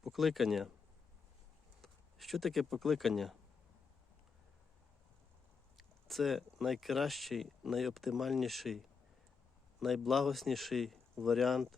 Покликання. Що таке покликання? Це найкращий, найоптимальніший, найблагосніший варіант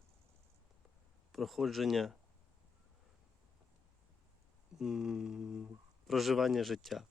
проходження проживання життя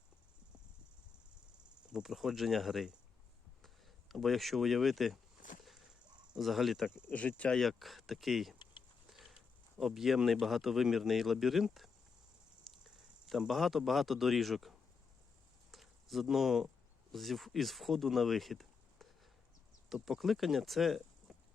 або проходження гри. Або якщо уявити взагалі так, життя як такий об'ємний багатовимірний лабіринт, там багато-багато доріжок з одного із входу на вихід. То покликання це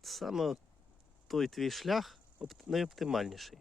саме той твій шлях найоптимальніший.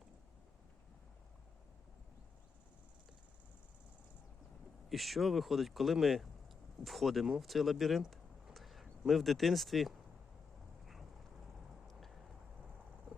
І що виходить, коли ми входимо в цей лабіринт? Ми в дитинстві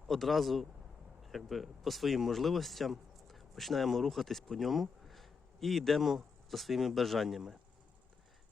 одразу якби, по своїм можливостям починаємо рухатись по ньому і йдемо за своїми бажаннями.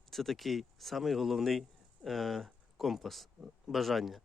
Це такий самий головний е, компас бажання.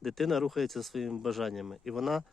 Дитина рухається за своїми бажаннями, і вона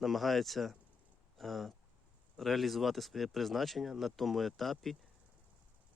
намагається е, реалізувати своє призначення на тому етапі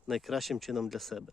найкращим чином для себе.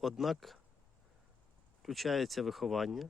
Однак включається виховання,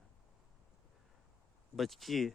батьки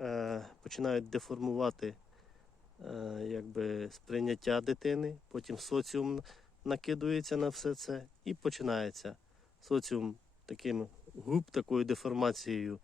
е, починають деформувати е, якби, сприйняття дитини, потім соціум накидується на все це і починається соціум таким губ, такою деформацією.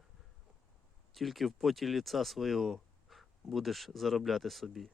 Тільки в поті ліца свого будеш заробляти собі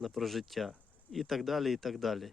на прожиття. І так далі, і так далі.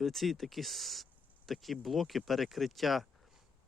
І оці такі, такі блоки перекриття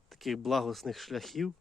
таких благосних шляхів.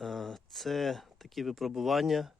Е, Це такі випробування,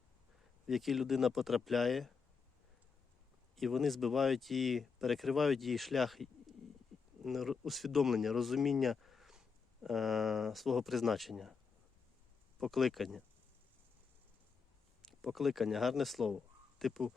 в які людина потрапляє, і вони збивають її, перекривають її шлях усвідомлення, розуміння е, свого призначення, покликання. Покликання, гарне слово. Типу,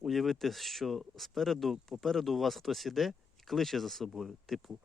уявити, що спереду, попереду у вас хтось іде і кличе за собою. Типу,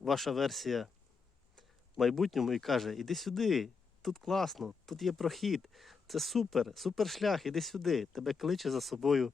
ваша версія майбутньому і каже: Іди сюди, тут класно, тут є прохід, це супер, супер шлях, іди сюди. Тебе кличе за собою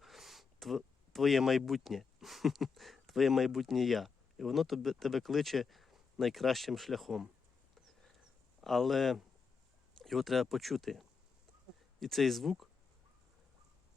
твоє майбутнє, твоє майбутнє я. І воно тебе, тебе кличе найкращим шляхом. Але його треба почути. І цей звук,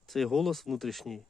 цей голос внутрішній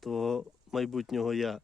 твого майбутнього я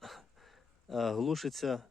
глушиться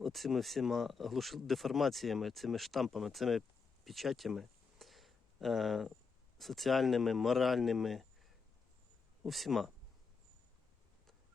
оцими всіма деформаціями, цими штампами, цими печатями е, соціальними, моральними, усіма.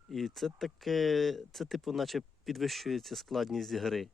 І це таке, це типу, наче підвищується складність гри.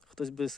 Хтось би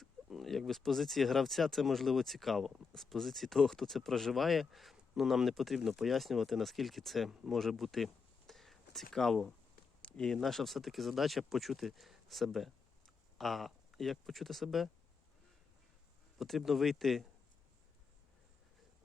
якби з позиції гравця це можливо цікаво. З позиції того, хто це проживає, ну нам не потрібно пояснювати, наскільки це може бути цікаво. І наша все-таки задача почути себе. А як почути себе? Потрібно вийти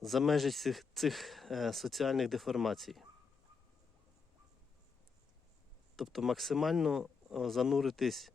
за межі цих, цих е, соціальних деформацій. Тобто максимально зануритись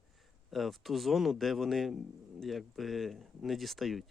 е, в ту зону, де вони якби не дістають.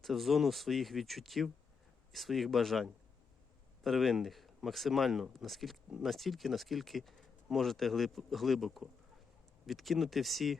Це в зону своїх відчуттів і своїх бажань. Первинних, максимально, наскільки, настільки, наскільки можете глиб, глибоко. Відкинути всі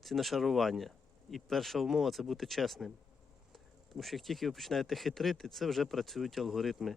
ці нашарування. І перша умова це бути чесним. Тому що як тільки ви починаєте хитрити, це вже працюють алгоритми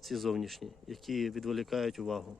ці зовнішні, які відволікають увагу.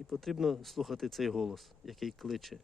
І потрібно слухати цей голос, який кличе,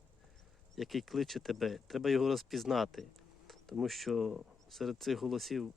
який кличе тебе. Треба його розпізнати, тому що серед цих голосів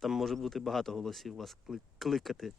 там може бути багато голосів вас кликати,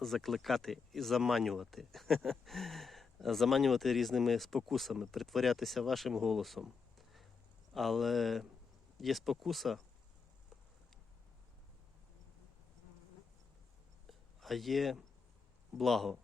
закликати і заманювати. заманювати різними спокусами, притворятися вашим голосом. Але є спокуса, а є благо.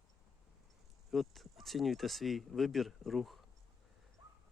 І от оцінюйте свій вибір, рух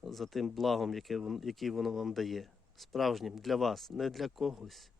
за тим благом, яке, який воно вам дає. Справжнім для вас, не для когось.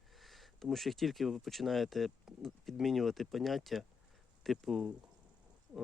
Тому що як тільки ви починаєте підмінювати поняття, типу, е,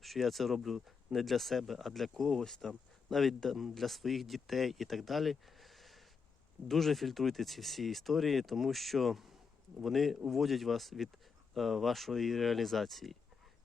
що я це роблю не для себе, а для когось там, навіть для своїх дітей і так далі. Дуже фільтруйте ці всі історії, тому що вони уводять вас від е, вашої реалізації.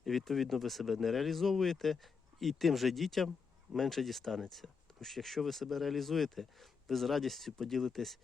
І відповідно ви себе не реалізовуєте, і тим же дітям менше дістанеться. Тому що якщо ви себе реалізуєте, ви з радістю поділитесь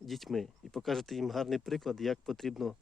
дітьми і покажете їм гарний приклад, як потрібно,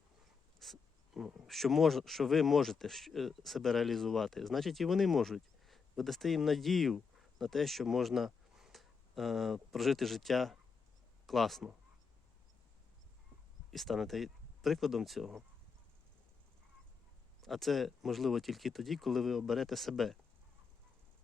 що, мож, що ви можете е, себе реалізувати. Значить, і вони можуть. Ви дасте їм надію на те, що можна е, прожити життя класно. І станете прикладом цього. А це можливо тільки тоді, коли ви оберете себе,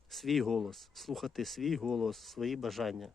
свій голос, слухати свій голос, свої бажання,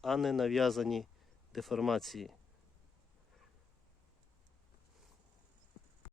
а не нав'язані деформації.